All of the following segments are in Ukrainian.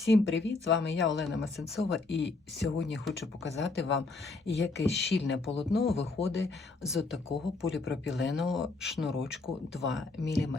Всім привіт! З вами я Олена Масенцова, і сьогодні хочу показати вам, яке щільне полотно виходить з такого поліпропіленового шнурочку 2 мм.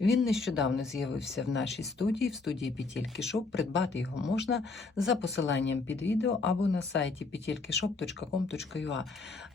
Він нещодавно з'явився в нашій студії, в студії Петельки Shop. Придбати його можна за посиланням під відео або на сайті petelkishop.com.ua.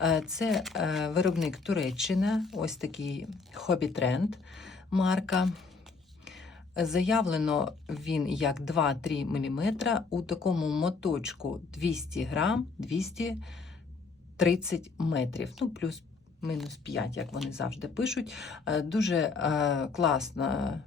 Е, Це е, виробник Туреччина, ось такий хобі тренд марка. Заявлено він як 2-3 мм у такому моточку 200 грам 230 метрів. Ну, плюс мінус 5, як вони завжди пишуть. Е, Дуже е, класно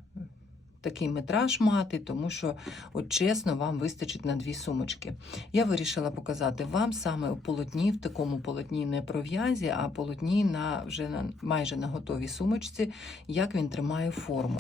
такий метраж мати, тому що, от чесно, вам вистачить на дві сумочки. Я вирішила показати вам саме у полотні, в такому полотні не про в'язі, а полотні на вже на майже на готовій сумочці, як він тримає форму.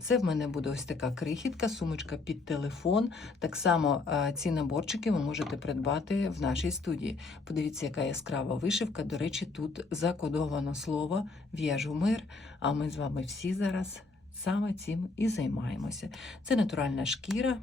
Це в мене буде ось така крихітка, сумочка під телефон. Так само е, ці наборчики ви можете придбати в нашій студії. Подивіться, яка яскрава вишивка. До речі, тут закодовано слово «В'яжу мир», а ми з вами всі зараз саме цим і займаємося. Це натуральна шкіра.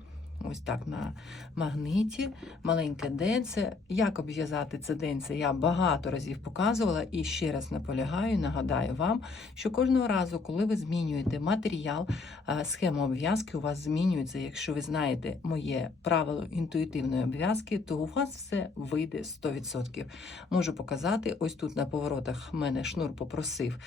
Ось так на магниті, маленьке денце. Як обв'язати це денце, я багато разів показувала і ще раз наполягаю, нагадаю вам, що кожного разу, коли ви змінюєте матеріал, а, схема обв'язки у вас змінюється. Якщо ви знаєте моє правило інтуїтивної обв'язки, то у вас все вийде 100%. Можу показати, ось тут на поворотах мене шнур попросив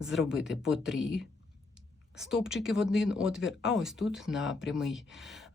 зробити по три стовпчики в один отвір, а ось тут на прямий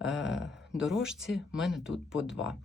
е, дорожці в мене тут по два,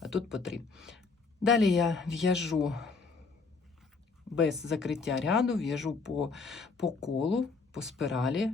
а тут по три. Далі я в'яжу без закриття ряду, в'яжу по, по колу, по спиралі.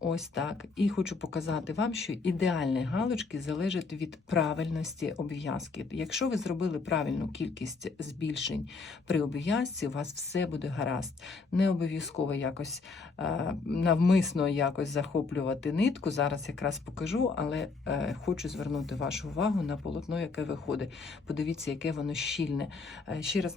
Ось так. І хочу показати вам, що ідеальні галочки залежать від правильності обв'язки. Якщо ви зробили правильну кількість збільшень при обв'язці, у вас все буде гаразд. Не обов'язково якось е, навмисно якось захоплювати нитку. Зараз якраз покажу, але е, хочу звернути вашу увагу на полотно, яке виходить. Подивіться, яке воно щільне. Е, ще раз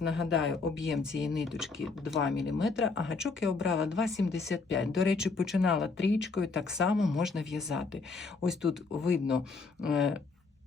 нагадаю, об'єм цієї ниточки 2 мм, а гачок я обрала 2,75. До речі, починала трічкою, так само можна в'язати. Ось тут видно. е,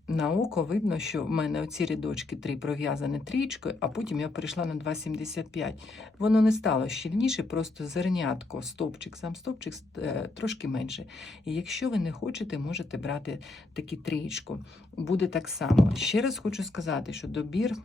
На око видно, що в мене оці рядочки три пров'язані трічкою, а потім я перейшла на 2,75. Воно не стало щільніше, просто зернятко, стовпчик, сам стовпчик е, трошки менше. І якщо ви не хочете, можете брати такі трічку. Буде так само. Ще раз хочу сказати, що добір.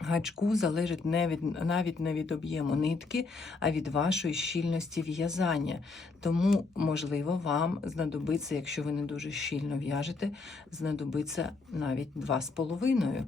Гачку залежить не від, навіть не від об'єму нитки, а від вашої щільності в'язання. Тому, можливо, вам знадобиться, якщо ви не дуже щільно в'яжете, знадобиться навіть 2,5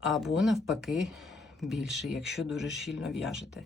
або навпаки більше, якщо дуже щільно в'яжете.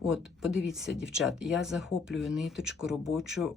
От, подивіться, дівчат, я захоплюю ниточку робочу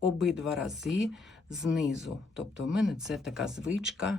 обидва рази знизу. Тобто, в мене це така звичка,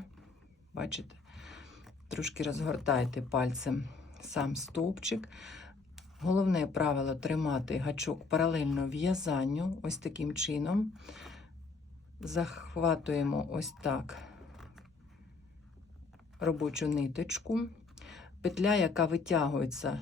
бачите? Трошки розгортайте пальцем сам стовпчик. Головне правило тримати гачок паралельно в'язанню, ось таким чином. Захватуємо ось так робочу ниточку. Петля, яка витягується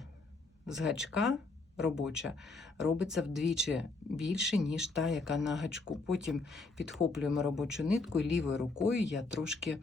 з гачка робоча, робиться вдвічі більше, ніж та, яка на гачку. Потім підхоплюємо робочу нитку і лівою рукою я трошки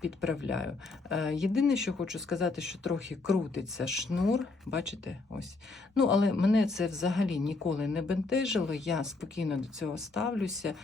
підправляю. Е, Єдине, що хочу сказати, що трохи крутиться шнур, бачите, ось. Ну, але мене це взагалі ніколи не бентежило, я спокійно до цього ставлюся.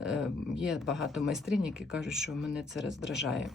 Е, Є багато майстринь, які кажуть, що мене це роздражає.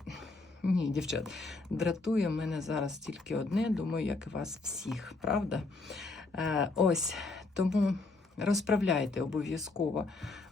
Ні, дівчат, дратує мене зараз тільки одне, думаю, як і вас всіх, правда? Е, Ось тому розправляйте обов'язково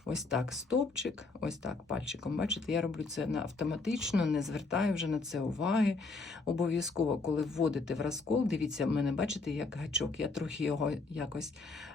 ось так стопчик, ось так пальчиком. Бачите, я роблю це автоматично, не звертаю вже на це уваги. Обов'язково, коли вводите в розкол, дивіться, в мене бачите, як гачок. Я трохи його якось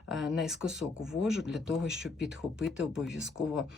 е, наискосок ввожу для того, щоб підхопити обов'язково.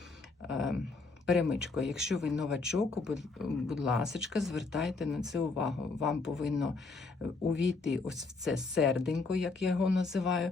Перемичкою. Якщо ви новачок, будь, ласочка, звертайте на це увагу. Вам повинно е, увійти ось в це серденько, як я його називаю,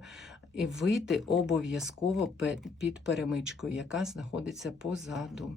і вийти обов'язково під перемичкою, яка знаходиться позаду.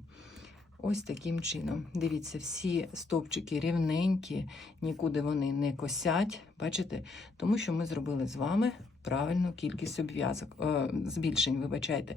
Ось таким чином. Дивіться, всі стовпчики рівненькі, нікуди вони не косять. Бачите? Тому що ми зробили з вами правильну кількість обв'язок, е, збільшень, вибачайте.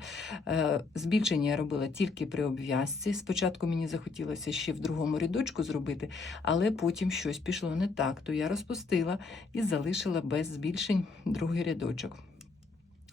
Е, збільшення я робила тільки при обв'язці. Спочатку мені захотілося ще в другому рядочку зробити, але потім щось пішло не так, то я розпустила і залишила без збільшень другий рядочок.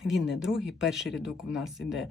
Він не другий, перший рядок у нас іде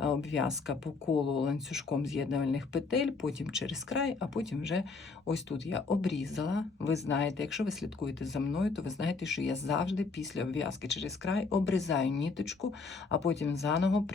е, обв'язка по колу ланцюжком з'єднувальних петель, потім через край, а потім вже ось тут я обрізала. Ви знаєте, якщо ви слідкуєте за мною, то ви знаєте, що я завжди після обв'язки через край обрізаю ніточку, а потім заново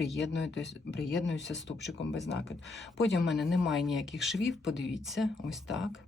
приєднуюся стовпчиком без накиду. Потім в мене немає ніяких швів, подивіться, ось так.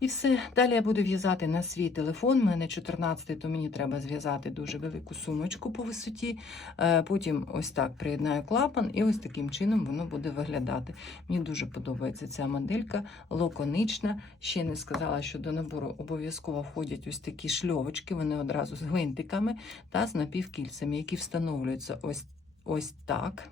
І все. Далі я буду в'язати на свій телефон. У мене 14, то мені треба зв'язати дуже велику сумочку по висоті. Е, Потім ось так приєднаю клапан, і ось таким чином воно буде виглядати. Мені дуже подобається ця моделька, лаконична. Ще не сказала, що до набору обов'язково входять ось такі шльовочки, вони одразу з гвинтиками та з напівкільцями, які встановлюються ось, ось так.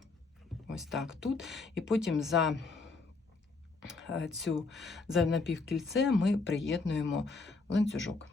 Ось так тут. І потім за цю за напівкільце ми приєднуємо ланцюжок.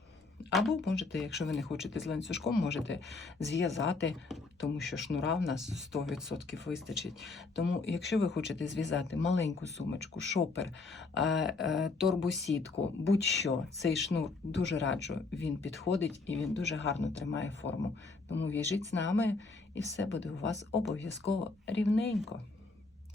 Або можете, якщо ви не хочете з ланцюжком, можете зв'язати, тому що шнура в нас 100% вистачить. Тому, якщо ви хочете зв'язати маленьку сумочку, шопер, е, е, торбосітку, будь-що, цей шнур дуже раджу, він підходить і він дуже гарно тримає форму. Тому в'яжіть з нами, і все буде у вас обов'язково рівненько.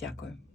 Дякую.